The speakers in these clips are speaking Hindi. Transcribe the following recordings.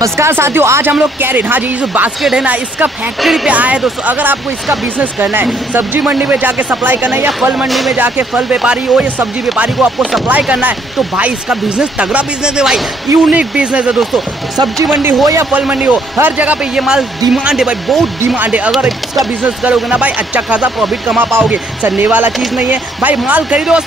नमस्कार साथियों, आज हम लोग कैरेट हाँ जी जो बास्केट है ना, इसका फैक्ट्री पे आया है दोस्तों। अगर आपको इसका बिज़नेस करना है, सब्ज़ी मंडी में जाके सप्लाई करना है या फल मंडी में जाके फल व्यापारी हो या सब्ज़ी व्यापारी को आपको सप्लाई करना है तो भाई इसका बिज़नेस तगड़ा बिज़नेस है भाई। यूनिक बिज़नेस है दोस्तों। सब्ज़ी मंडी हो या फल मंडी हो, हर जगह पे ये माल डिमांड है भाई, बहुत डिमांड है। अगर इसका बिज़नेस करोगे ना भाई अच्छा खासा प्रॉफिट कमा पाओगे। सन्ने वाला चीज़ नहीं है। भाई माल खरीदो और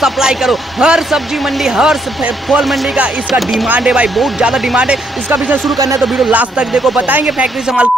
सप्लाई करो। हर सब्ज़ी मंडी, हर फल मंडी का इसका डिमांड है भाई, बहुत ज़्यादा डिमांड है। इसका बिज़नेस शुरू करना है तो वीडियो लास्ट तक देखो बताएँगे फैक्ट्री से माल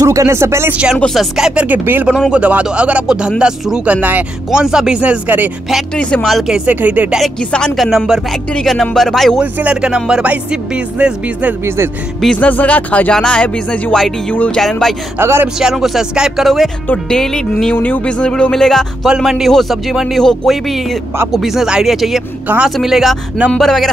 शुरू करने से पहले इस चैनल को सब्सक्राइब करके बेल बटन को दबा दो। अगर आपको धंधा शुरू करना है, कौन सा बिज़नेस करे फैक्ट्री से माल कैसे खरीदे डायरेक्ट किसान का नंबर फैक्ट्री का नंबर भाई होलसेलर का नंबर भाई सिर्फ़ बिज़नेस बिज़नेस बिज़नेस बिज़नेस का खजाना है business U I YouTube channel भाई, अगर इस चैनल को सब्सक्राइब करोगे तो daily new new business video मिलेगा। फल मंडी हो, सब्ज़ी मंडी हो, कोई भी आपको बिज़नेस आइडिया चाहिए, कहाँ से मिलेगा? नंबर वगैरह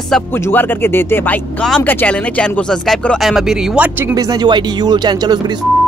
सब कुछ जुगाड़ करके देते हैं। भाई, काम का चैनल है चैनल को सब्सक्राइब करो। एम अबी watching business U I T YouTube channel चलो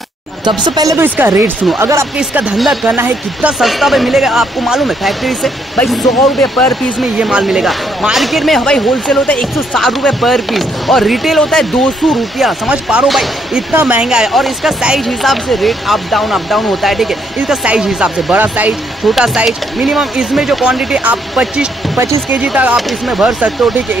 सबसे पहले तो इसका रेट सुनो। अगर आपको इसका धंधा करना है, कितना सस्ता में मिलेगा, आपको मालूम है फैक्ट्री से? भाई, सौ रुपये पर पीस में ये माल मिलेगा। मार्केट में भाई होलसेल होता है एक सौ साठ रुपये पर पीस और रिटेल होता है दो सौ रुपया। समझ पा रहे हो भाई? इतना महँगा है और इसका साइज़ हिसाब से rate up down up down होता है, ठीक है? इसका साइज़ हिसाब से बड़ा साइज़ छोटा साइज़ मिनिमम इसमें जो क्वान्टिटी आप पच्चीस पच्चीस के तक आप इसमें भर सकते हो, ठीक है?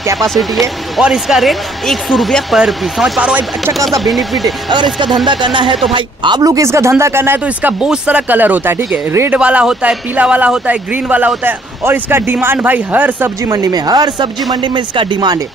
कैपेसिटी है और इसका रेट एक सौ रुपया पर पीस समझ पा रहे हो भाई? अच्छा खासा बेनिफिट है। अगर इसका धंधा करना है तो भाई आप लोग इसका धंधा करना है तो इसका बहुत सारा कलर होता है, ठीक है? रेड वाला होता है, पीला वाला होता है ग्रीन वाला होता है, और इसका डिमांड भाई हर सब्ज़ी मंडी में, हर सब्ज़ी मंडी में इसका डिमांड है।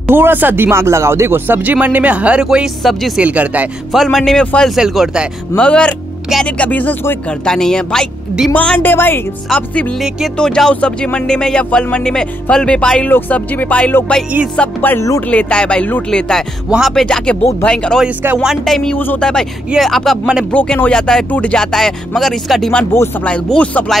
थोड़ा सा दिमाग लगाओ, देखो, सब्ज़ी मंडी में हर कोई सब्ज़ी सेल करता है, फल मंडी में फल सेल करता है, मगर कैरेट का बिज़नेस कोई करता नहीं है। भाई डिमांड है भाई। आप सिर्फ़ लेके तो जाओ सब्ज़ी मंडी में या फल मंडी में। फल व्यापारी लोग, सब्ज़ी व्यापारी लोग, भाई, इस सब पर लूट लेता है भाई, लूट लेता है। वहाँ पे जाके बहुत भयंकर, और इसका वन टाइम यूज़ होता है भाई। ये आपका, मैंने ब्रोकन हो जाता है, टूट जाता है। मगर इसका डिमांड बहुत सप्लाई बहुत सप्लाई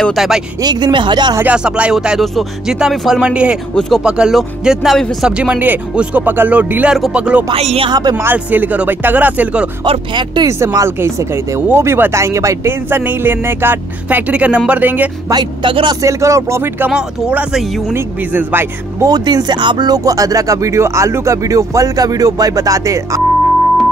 होता है भाई। एक दिन में हज़ार हज़ार सप्लाई होता है दोस्तों। जितना भी फल मंडी है, उसको पकड़ लो। जितना भी सब्ज़ी मंडी है, उसको पकड़ लो। डीलर को पकड़ लो। भाई, यहाँ पे माल सेल करो भाई, तगड़ा सेल करो। और फैक्ट्री से माल कैसे खरीदे, वो भी बता बताएँगे, भाई, टेंशन नहीं लेने का फैक्ट्री का नंबर देंगे। भाई, तगड़ा सेल करो और प्रॉफिट कमाओ। थोड़ा सा यूनिक बिज़नेस भाई। बहुत दिन से आप लोग को अदरक का वीडियो आलू का वीडियो फल का वीडियो भाई, बताते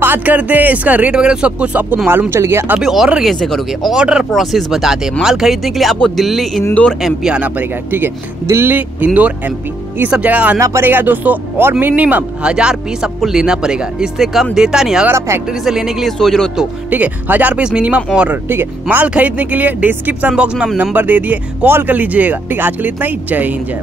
बात करते हैं इसका रेट वगैरह सब कुछ आपको मालूम चल गया। अभी ऑर्डर कैसे करोगे? ऑर्डर प्रोसेस बताते हैं माल खरीदने के लिए आपको दिल्ली, इंदौर एमपी आना पड़ेगा, ठीक है? दिल्ली, इंदौर एमपी ये सब जगह आना पड़ेगा दोस्तों, और मिनिमम हज़ार पीस आपको लेना पड़ेगा। इससे कम देता नहीं। अगर आप फैक्ट्री से लेने के लिए सोच रहे हो तो ठीक है? हज़ार पीस मिनिमम ऑर्डर ठीक है? माल खरीदने के लिए डिस्क्रिप्शन बॉक्स में हम नंबर दे दिए। कॉल कर लीजिएगा, ठीक है? आज के लिए इतना ही। जय हिंद, जय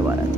भारत।